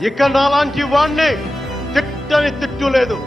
ఇక్కడ నాలాంటి వాణ్ణి తిట్టని తిట్టు లేదు.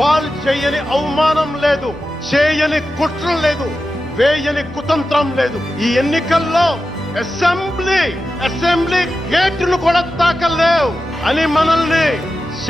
పాల్ చేయని అవమానం లేదు. చేయని కుట్ర లేదు. వేయని కుతంత్రం లేదు. ఈ ఎన్నికల్లో అసెంబ్లీ అసెంబ్లీ గేట్లు కూడా తాకలేవు అని మనల్ని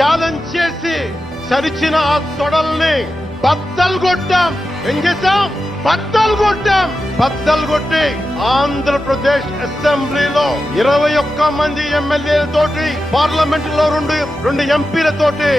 ఛాలెంజ్ చేసి సరిచిన ఆ తొడల్ని బద్దలు కొట్టాం. ఏం చేశాం? బద్దలు కొట్టాం. బద్దలు కొట్టి ఆంధ్రప్రదేశ్ అసెంబ్లీలో ఇరవై ఒక్క మంది ఎమ్మెల్యేలతోటి పార్లమెంట్లో రెండు రెండు ఎంపీలతోటి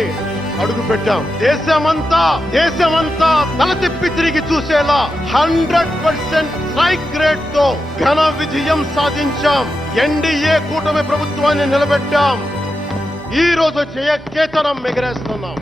అడుగు పెట్టాం. దేశమంతా దేశమంతా తల తిప్పి తిరిగి చూసేలా హండ్రెడ్ పర్సెంట్ స్ట్రైక్ రేట్తో ఘన విజయం సాధించాం. ఎన్డీఏ కూటమి ప్రభుత్వాన్ని నిలబెట్టాం. ఈ రోజు చేయ కేతనం ఎగరేస్తున్నాం.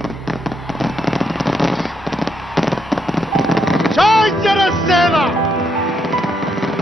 జై జనసేన!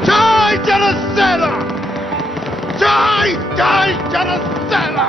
జై జనసేన! జై జై జనసేన